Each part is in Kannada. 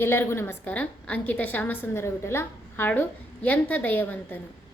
ಎಲ್ಲರಿಗೂ ನಮಸ್ಕಾರ. ಅಂಕಿತ ಶ್ಯಾಮಸುಂದರ ವಿಠಲ, ಹಾಡು ಎಂಥ ದಯವಂತನು.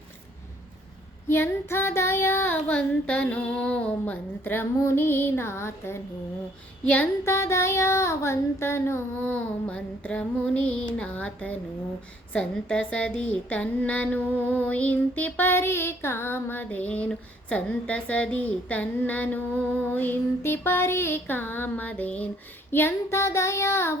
ಎಂಥ ದಯಾವಂತನೋ ಮಂತ್ರ ಮುನಿನಾಥನು ಎಂಥ ದಯಾವಂತನೋ ಮಂತ್ರ ಮುನಿನಾಥನು ಸಂತಸದಿ ತನ್ನನು, ಇಂತಿ ಪರಿ ಕಾಮದೇನು ಸಂತಸದಿ ತನ್ನನು, ಇಂತಿ ಪರಿ ಕಾಮದೇನು ಎಂಥ ದಯಾವಂತನೋ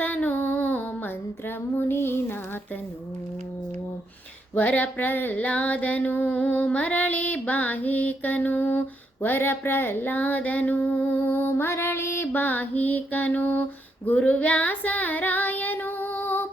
ಮಂತ್ರ ಮುನಿನಾಥನು ವರ ಪ್ರಹ್ಲಾದನು ಮರಳಿ ಬಾಹಿಕನು ವರ ಪ್ರಹ್ಲಾದನು ಮರಳಿ ಬಾಹಿಕನು ಗುರುವ್ಯಾಸರಾಯನು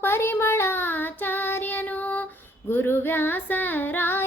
ಪರಿಮಳಾಚಾರ್ಯನು ಗುರುವ್ಯಾಸರಾಯನು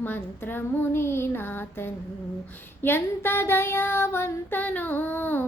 ಮಂತ್ರ ಮುನಿನಾಥನು ಎಂಥ ದಯಾವಂತನೋ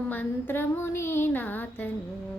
ಮಂತ್ರ ಮುನಿನಾಥನು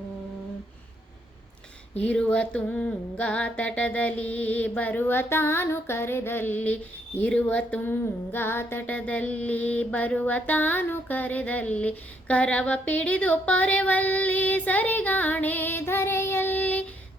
ಇರುವ ತುಂಗಾ ತಟದಲ್ಲಿ, ಬರುವ ತಾನು ಕರೆದಲ್ಲಿ, ಇರುವ ತುಂಗಾ ತಟದಲ್ಲಿ, ಬರುವ ತಾನು ಕರೆದಲ್ಲಿ, ಕರವ ಪಿಡಿದು ಪೊರೆವಲ್ಲಿ ಸರಿಗಾಣೆ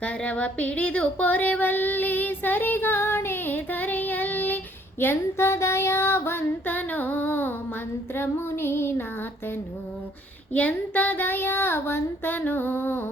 ಕರವ ಪಿಡಿದು ಪೊರೆವಲ್ಲಿ ಸರಿಗಾಣೆ ಧರೆಯಲ್ಲಿ ಎಂಥ ದಯಾವಂತನೋ ಮಂತ್ರ ಮುನಿನಾಥನು ಎಂಥ ದಯಾವಂತನೋ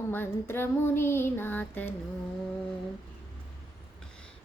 ಮಂತ್ರ ಮುನಿನಾಥನು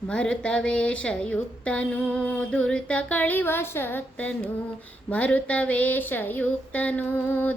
ಮರುತವೇಷಯುಕ್ತನು ದುರಿತ ಕಳಿವ ಶಕ್ತನು ಮರುತವೇಷಯುಕ್ತನು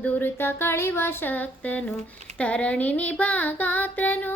ದುರಿತ ಕಳಿವ ಶಕ್ತನು ತರಣಿ ನಿಭಾಗಾತ್ರನು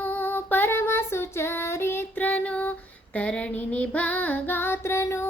ಪರಮ ಸುಚರಿತ್ರನು ತರಣಿ ನಿಭಾಗಾತ್ರನು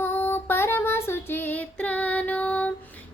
ಪರಮ ಸುಚಿತ್ರನು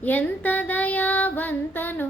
ಎಂಥ ದಯಾವಂತನು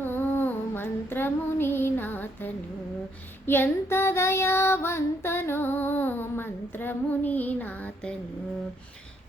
ಮಂತ್ರ ಮುನಿನಾಥನು ಎಂಥ ದಯಾವಂತನೋ ಮಂತ್ರ ಮುನಿನಾಥನು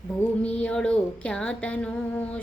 ಭೂಮಿಯೊಳು ಖ್ಯಾತನು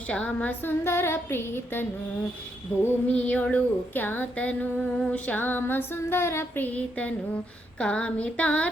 ಶ್ಯಾಮ ಸುಂದರ ಪ್ರೀತನು ಭೂಮಿಯೊಳು ಖ್ಯಾತನು ಶ್ಯಾಮ ಸುಂದರ ಪ್ರೀತನು ಕಾಮಿತಾರ್ಥದಾತನು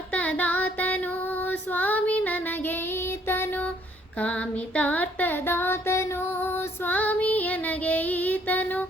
ಸ್ವಾಮಿ ನನಗೆ ಈತನು ಕಾಮಿತಾರ್ಥದಾತನು ಸ್ವಾಮಿ ನನಗೆ ಈತನು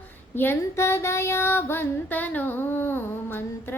ಎಂಥ ದಯಾವಂತನೋ ಮಂತ್ರ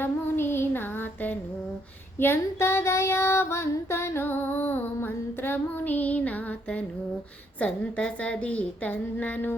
ఎంత దయావంతనో మంత్రముని నాతను సంతసది తన్నను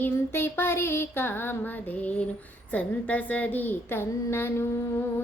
ఇంతి పరి కామదేను సంతసది తన్నను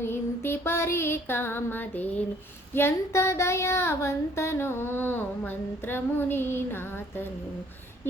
ఇంతి పరి కామదేను ఎంత దయావంతనో మంత్రముని నాతను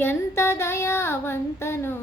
ఎంత దయావంతనో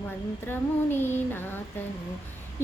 మంత్రముని నాతను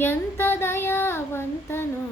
ఎంత దయావంతనో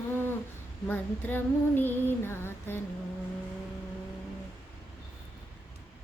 మంత్రము నీ నాతను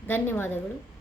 ధన్యవాదములు.